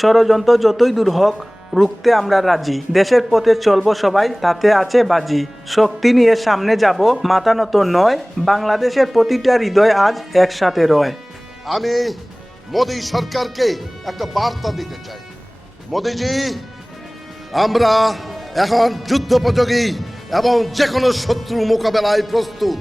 ষড়যন্ত্র যতই দূর হোক, রুখতে আমরা রাজি। দেশের পথে চলবো সবাই, তাতে আছে বাজি। শক্তি নিয়ে সামনে যাব, মাথা নত নয়। বাংলাদেশের প্রতিটা হৃদয় আজ একসাথে রয়। আমি মোদী সরকারকে একটা বার্তা দিতে চাই। মোদিজি, আমরা এখন যুদ্ধোপযোগী এবং যে কোনো শত্রু মোকাবেলায় প্রস্তুত।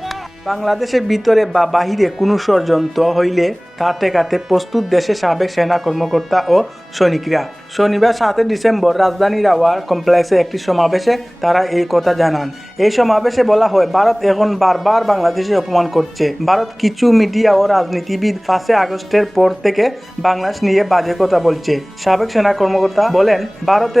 বাংলাদেশের ভিতরে বা বাহিরে কোনো ষড়যন্ত্র হইলে তা ঠেকাতে প্রস্তুত দেশের সাবেক সেনা কর্মকর্তা ও সৈনিকরা। শনিবার সাতই ডিসেম্বর রাজধানীর আওয়ার কমপ্লেক্সে একটি সমাবেশে তারা এই কথা জানান। এই সমাবেশে বলা হয়, ভারত এখন বারবার বাংলাদেশে অপমান করছে। ভারত কিছু মিডিয়া ও রাজনীতিবিদ পাঁচই আগস্টের পর থেকে বাংলাদেশ নিয়ে বাজে কথা বলছে। সাবেক সেনা কর্মকর্তা বলেন, ভারতে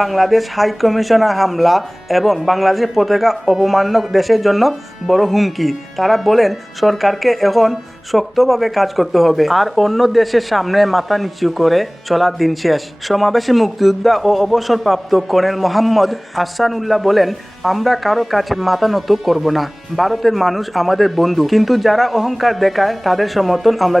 বাংলাদেশ হাই কমিশনার হামলা এবং বাংলাদেশের পতাকা অপমানক দেশের জন্য বড় হুমকি। তারা বলেন, সরকারকে এখন শক্তভাবে কাজ করতে হবে। আর অন্য দেশের সামনে মাথা নিচু করে চলার দিন শেষ। সমাবেশে মুক্তিযোদ্ধা ও অবসরপ্রাপ্ত কর্নেল মোহাম্মদ আহসানুল্লাহ বলেন, আমরা কারও কাছে মাথা নত করব না। ভারতের মানুষ আমাদের বন্ধু। কিন্তু যারা অহংকার দেখায়, তাদের সমর্থন আমরা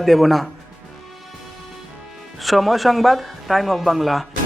দেব না। সময় সংবাদ, টাইম অফ বাংলা।